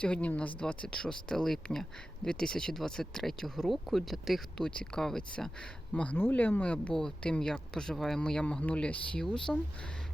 Сьогодні в нас 26 липня 2023 року. Для тих, хто цікавиться магноліями або тим, як поживає моя магнолія Сьюзан,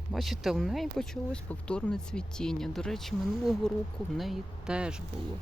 бачите, у неї почалось повторне цвітіння. До речі, минулого року в неї теж було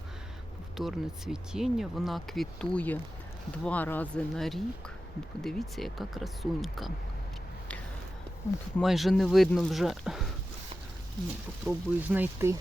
повторне цвітіння. Вона квітує два рази на рік. Подивіться, яка красунька. Тут майже не видно вже. Ну, попробую знайти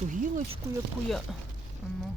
ту гілочку, яку я. Ну,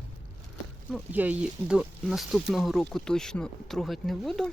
ну, я її до наступного року точно трогати не буду.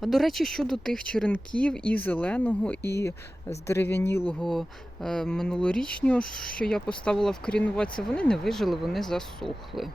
А до речі, щодо тих черенків і зеленого, і здерев'янілого е, минулорічнього, що я поставила вкорінуватися, вони не вижили, вони засохли.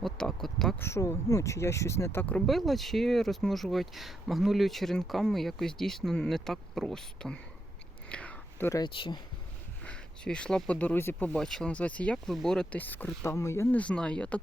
Отак, от, так що, ну, чи я щось не так робила, чи розмножувати магнолію черенками якось дійсно не так просто. До речі, що йшла по дорозі, побачила. Називається, як ви боретесь з кротами? Я не знаю. Я так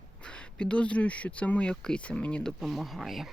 підозрюю, що це моя киця мені допомагає.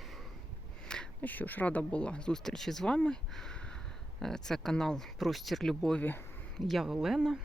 Ну що ж, рада була зустрічі з вами. Е, Це канал Простір Любові. Я Олена.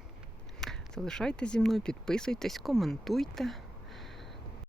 Залишайте зі мною, підписуйтесь, коментуйте.